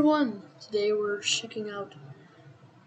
everyone! Today we're checking out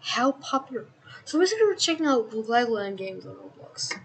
how popular. So basically, we're checking out the Glaggleland games on Roblox.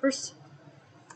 First,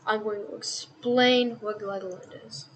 I'm going to explain what Glaggleland is.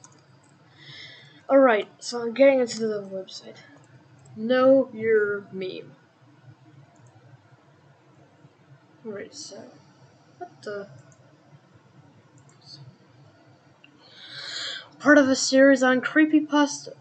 Alright, so I'm getting into the website. Know your meme. Alright, so. What the? Part of a series on creepypasta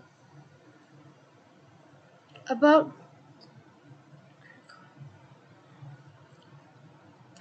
about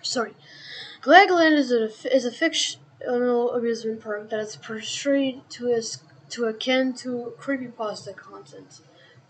sorry Glaggleland is a is a fictional amusement park that is portrayed to as to akin to creepypasta content.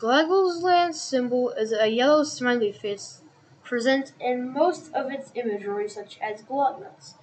Land symbol is a yellow smiley face present in most of its imagery, such as glognuts,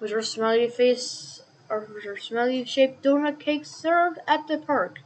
which are smiley face are smelly shaped donut cakes served at the park.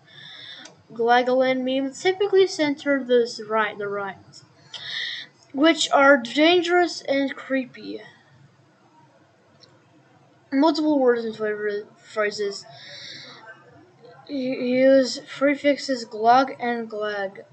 Glaggleland memes typically center this ride, the rides, which are dangerous and creepy. Multiple words and phrases use prefixes glog and glag,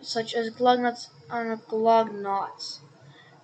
such as glognuts and glognots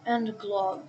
and glog.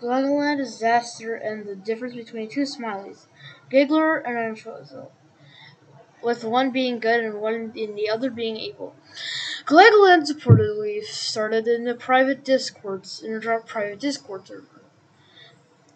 Glaggleland disaster and the difference between two smileys, Giggler and Enfozo, with one being good and one in the other being evil. Glaggleland reportedly started in a private discords in a private Discord server.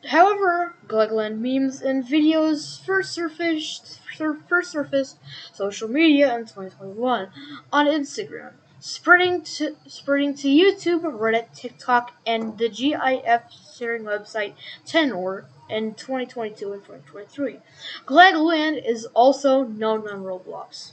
However, Glaggleland memes and videos first surfaced first surfaced social media in 2021 on Instagram spreading to spreading to YouTube, Reddit, TikTok, and the GIF sharing website Tenor in 2022 and 2023. Glaggleland is also known on Roblox.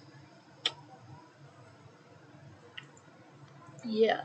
Yeah,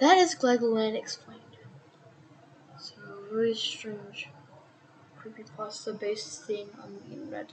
that is Glaggleland explained. So really strange creepypasta based thing on the internet.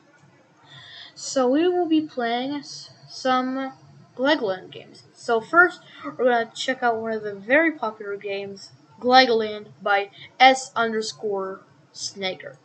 So we will be playing some Glaggleland games. So first, we're gonna check out one of the very popular games, Glaggleland by S underscore Snaker.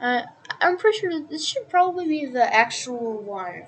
Uh, I'm pretty sure this should probably be the actual one.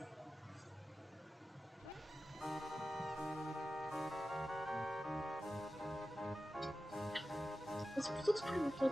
This looks pretty fun.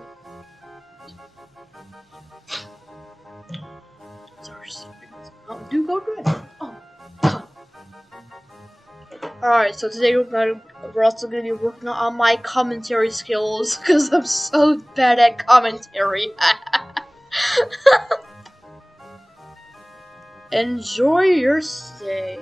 Oh, do go good. Oh, Alright, so today we're, we're also going to be working on my commentary skills because I'm so bad at commentary. Enjoy your stay.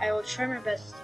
I will try my best.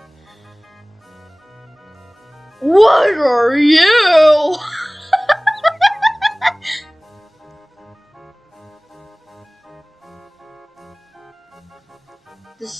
What are you?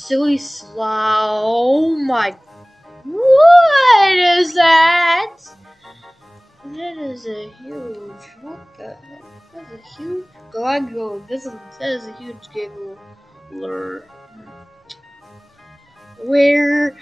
Silly slow. Oh my. What is that? That is a huge. What the heck? That's a huge. Goggle. This is that is a huge giggler. Where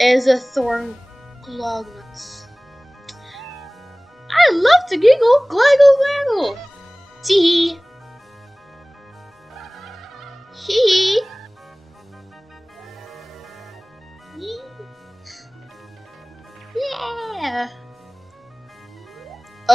is a thorn glognuts? I love to giggle. Glaggle glaggle. Tee.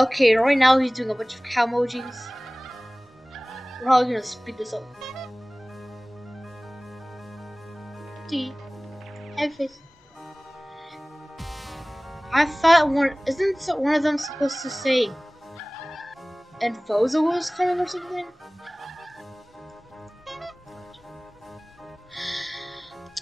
Okay, right now he's doing a bunch of cow emojis. We're probably gonna speed this up. D. I thought one isn't one of them supposed to say and was coming or something?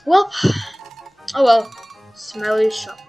Well, oh well. Smelly shop.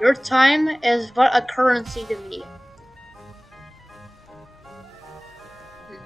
Your time is but a currency to me. Hmm.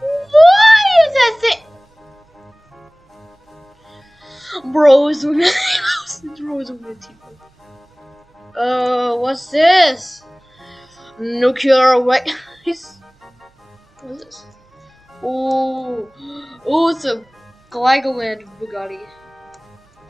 What is that thing? Bros, gonna bros, we're uh, what's this? Nuclear waste. What is this? Oh, Oh, it's a Glaggleland Bugatti.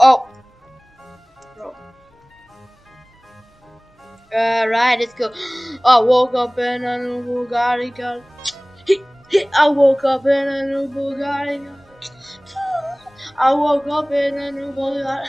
Oh. Bro. Alright, let's go. I woke up in a new Bugatti. Got I woke up in a new Bugatti. I woke up in a new Bugatti.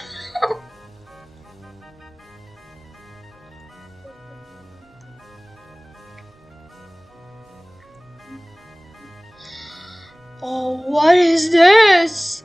Oh, what is this?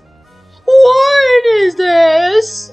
What is this?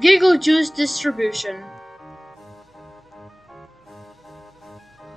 Giggle Juice Distribution.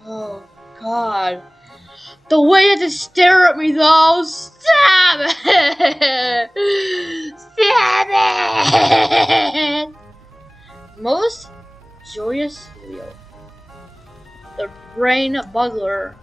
Oh, God. The way that they stare at me, though. Stop it! Stop it! Most joyous wheel the brain bugler.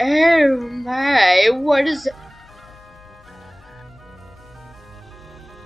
Oh my, what is?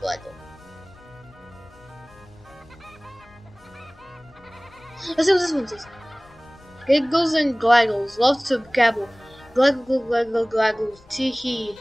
Glaggle. Let's see what this one says. Giggles and glaggles, love to gabble. Glaggle, glaggle, glaggle, tee hee.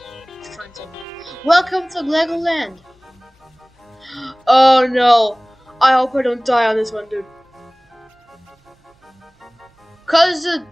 Welcome to Glaggle Land. Oh no, I hope I don't die on this one, dude. Cause uh,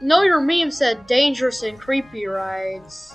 Know Your Meme said dangerous and creepy rides.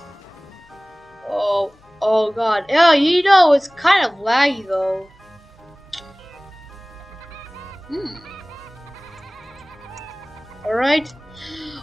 Oh, oh god. Yeah, you know, it's kind of laggy though. Hmm. Alright.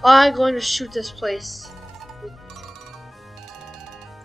I'm going to shoot this place.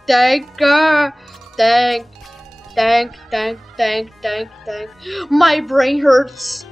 Thank God. Thank. Thank, thank, thank, thank, thank. My brain hurts.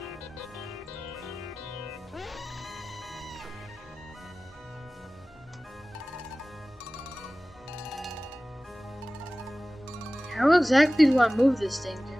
Exactly do I move this thing, dude?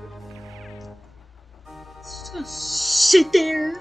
It's just gonna sit there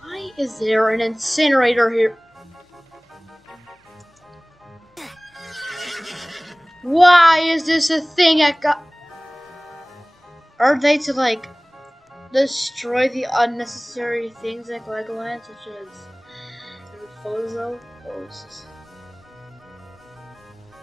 Why is there an incinerator here? Why is this a thing I got? Are they to like destroy the unnecessary things at Glaggleland, such as Fozo.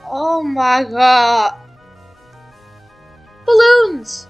Oh my god! Balloons!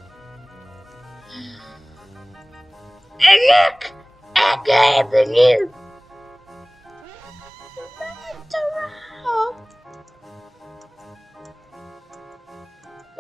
And look! I got a balloon!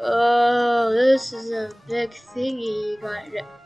Oh, this is a big thingy you got.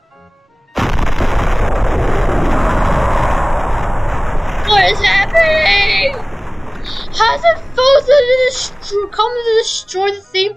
What is happening? Has it foes to come to destroy the theme?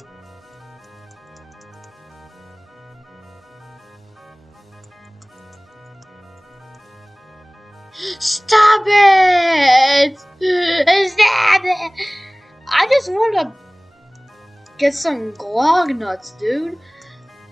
Stop it! Stop it! I just want to get some glog nuts, dude.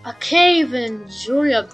I can't even enjoy a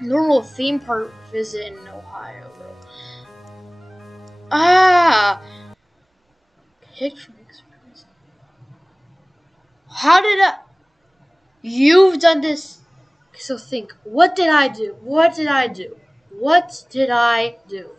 normal theme park visit in Ohio. Ah! How did I? You've done this. So think. What did I do? What did I do? What did I do?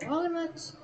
Grognut.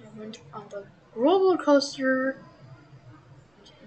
I went on the roller coaster.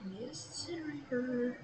And the incinerator.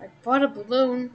I bought a balloon.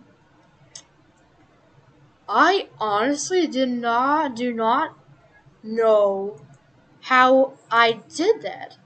I honestly did not, do not know how I did that.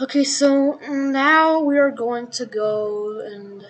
Okay, so now we are going to go and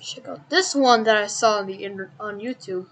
check out this one that I saw on the on YouTube.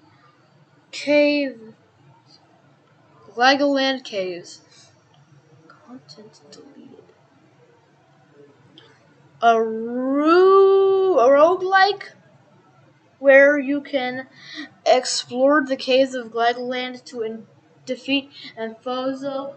Cave Glaggleland Caves. Content. A, ro- a roguelike where you can explore the caves of Glaggleland to in- defeat Enfozo.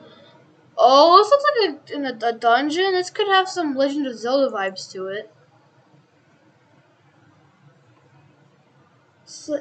Oh, this looks like a, in a, a dungeon. This could have some Legend of Zelda vibes to it.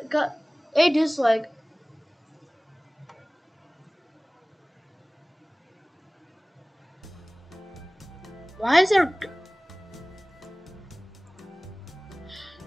Got a dislike. Why is there?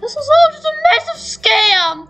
This was all just a massive scam.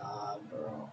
Oh bro.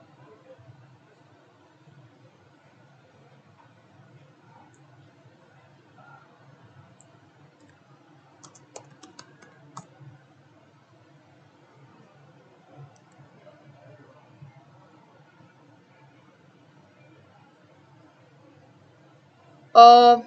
Uh.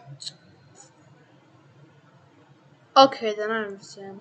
Okay, then I understand.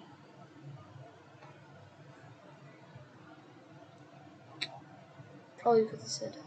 Probably because it said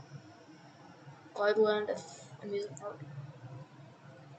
Gladland amusement park.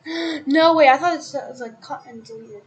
no, wait, I thought it was like cut and deleted.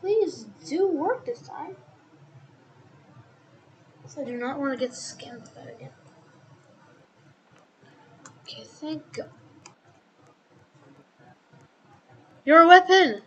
Please do work this time. I do not want to get scammed with that again. Okay, thank God. Your weapon!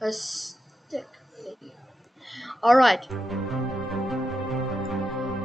A stick. Alright.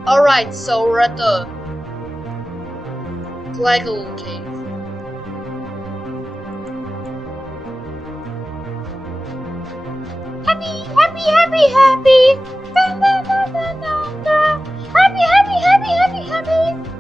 Alright, so we're at the Glaggle Cave. Happy, happy, happy, happy! Happy, happy, happy, happy, happy!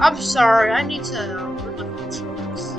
I'm sorry, I need to uh, learn the controls.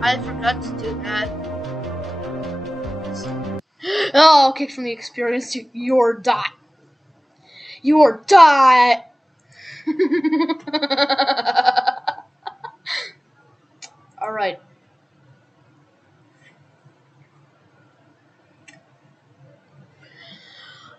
I forgot to do that. Oh, kick from the experience to your dot. Your dot. All right.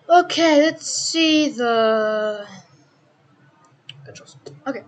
Okay, let's see the controls. Okay.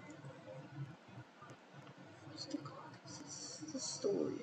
The story.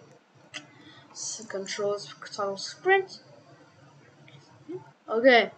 So controls toggle sprint. Okay.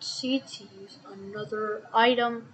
C to use another item.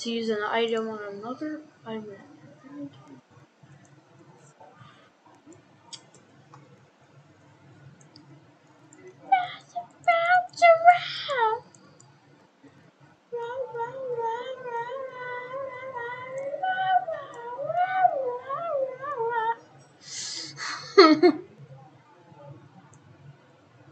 To use an item on another item.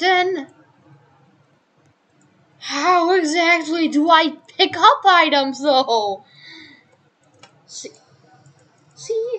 Then, how exactly do I pick up items though? See, see.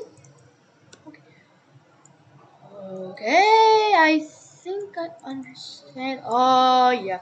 Okay. I think I understand. Oh yeah.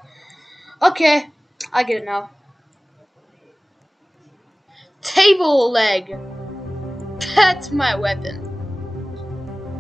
Okay, I get it now. Table leg. That's my weapon.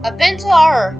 A Bentar,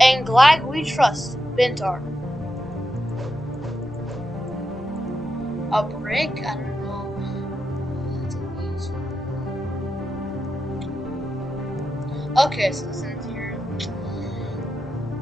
and glad we trust Bentar. A brick? I don't know. Okay, so this ends here.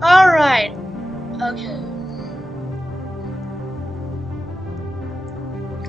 Alright. Okay.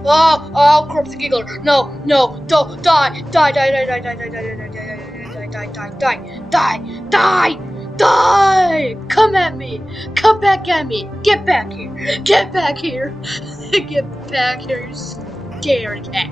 Oh, oh, corpse giggler. No, no, don't die, die, die, die, die, die, die, die, die, die, die, die, die, die, die, die, die! Come at me! Come back at me! Get back here! Get back here! Get back here, you scared cat!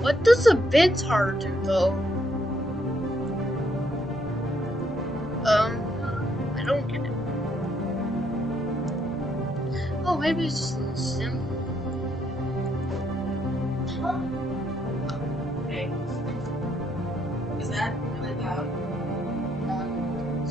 What does a Bintar do though? Um, I don't get it. Oh, maybe it's just a sim. Okay. Is that really loud? Um,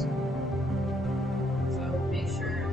so make sure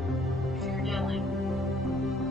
if you're yelling,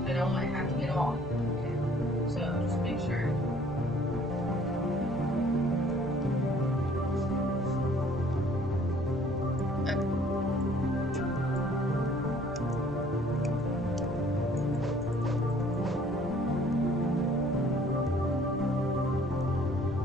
I don't have to get off. Okay. So just make sure.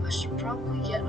I should probably get.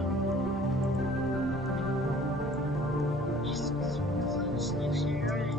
this next year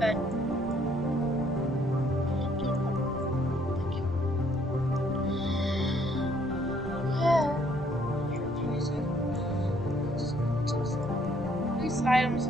and. These items.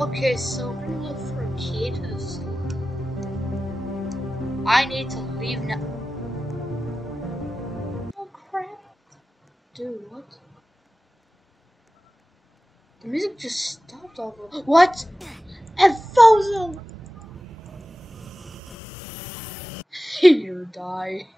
Okay, so we're gonna look for a key to this. I need to leave now. Oh crap. Dude, what? The music just stopped all the- What? Die.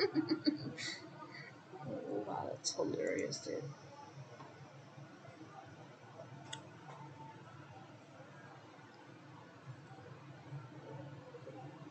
oh, wow, that's hilarious, dude.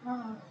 Oh.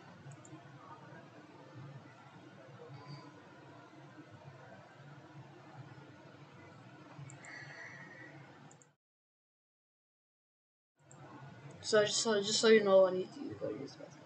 So just so just so you know, I need to use the bathroom.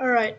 Alright.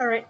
Alright.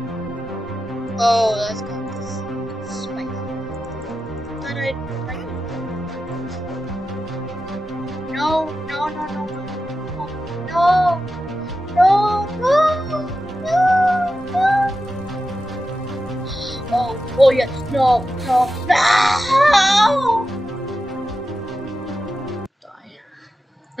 No. Die.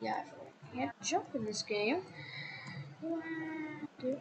Yeah, I can't jump in this game. Okay,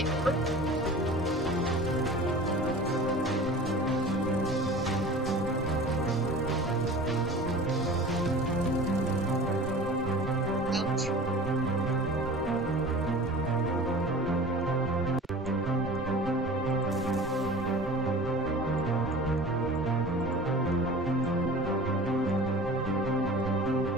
it.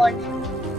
Oh.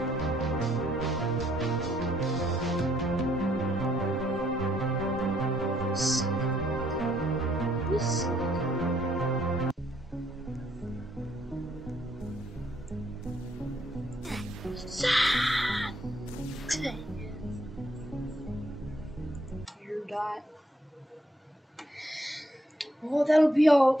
That'll be all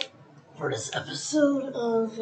for this episode of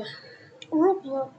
Roblox.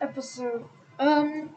Episode, um,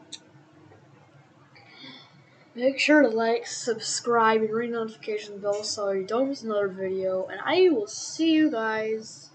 make sure to like, subscribe, and ring the notification bell so you don't miss another video. And I will see you guys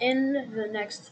in the next